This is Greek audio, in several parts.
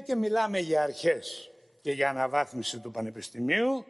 και μιλάμε για αρχές και για αναβάθμιση του Πανεπιστημίου,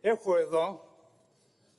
έχω εδώ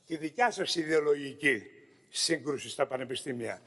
τη δικιά σας ιδεολογική σύγκρουση στα πανεπιστήμια.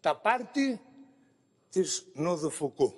Τα πάρτι της Νούδου Φουκού.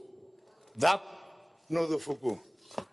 ΔΑΠ Νούδου Φουκού.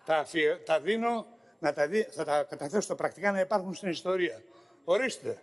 Τα, τα δίνω, να τα δει, θα τα καταθέσω στα πρακτικά να υπάρχουν στην ιστορία. Ορίστε,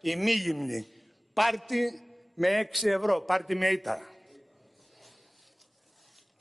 η μη γυμνή. Πάρτι με 6 ευρώ, πάρτι με ήττα.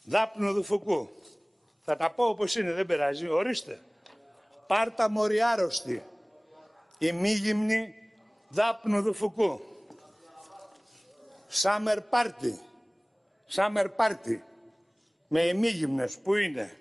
Δάπνο του Φουκού. Θα τα πω όπως είναι, δεν περάζει. Ορίστε. Πάρτα μοριάρωστη. Η μη γυμνή δάπνο του Φουκού. Summer party. Summer party. Με ημίγυμνες. Πού είναι.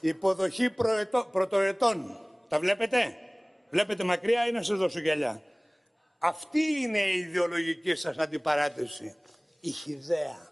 Υποδοχή προετο, πρωτοετών. Τα βλέπετε; Βλέπετε μακριά ή να σας δώσω γυαλιά. Αυτή είναι η ιδεολογική σας αντιπαράθεση. Η χιδαία.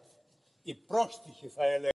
Η πρόστιχη θα έλεγα.